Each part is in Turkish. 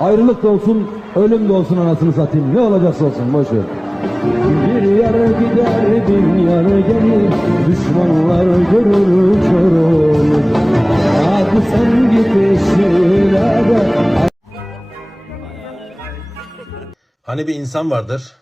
Ayrılık da olsun, ölüm de olsun anasını satayım. Ne olacaksa olsun boş ver. Bir yarı gider, bin yarı gelir. Düşmanlar görür kör olur. Hadi sen git işine de. Hani bir insan vardır.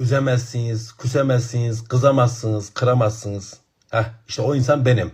Üzemezsiniz, küsemezsiniz, kızamazsınız, kıramazsınız. Heh, işte o insan benim.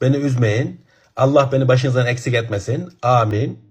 Beni üzmeyin. Allah beni başınızdan eksik etmesin. Amin.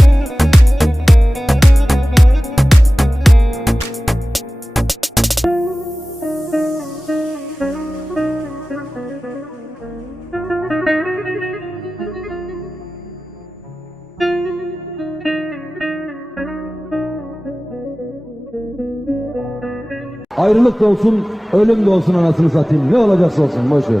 Ayrılık da olsun, ölüm de olsun anasını satayım. Ne olacaksa olsun boş ver.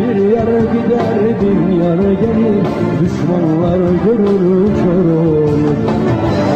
Bir yarı gider, bin yarı gelir. Düşmanlar görür kör.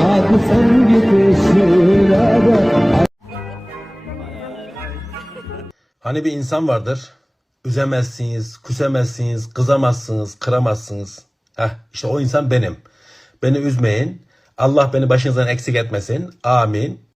Hadi sen git işine de. Hani bir insan vardır. Üzemezsiniz, küsemezsiniz, kızamazsınız, kıramazsınız. Heh, işte o insan benim. Beni üzmeyin. Allah beni başınızdan eksik etmesin. Amin.